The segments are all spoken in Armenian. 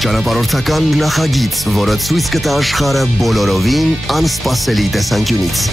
Ճանապարհորդական նախագիծ, որը ցույց կտա աշխարհը բոլորովին անսպասելի տեսանկյունից։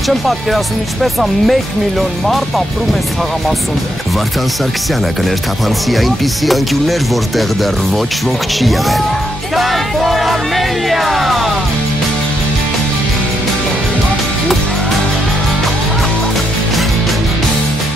Չեմ պատկերացնում ինչպես է 1 միլիոն մարդ ապրում է ցաղամասում։ Վարդան Սարգսյանը կներթափանցի այնպիսի անկյուններ, որտեղ դեռ ոչ ոք չի եղել։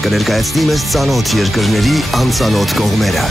Կներկայացնի մեզ ցանոթ երկրների անցանոթ կողմերը։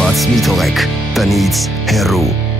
Բաց մի թողեք տնից հեռու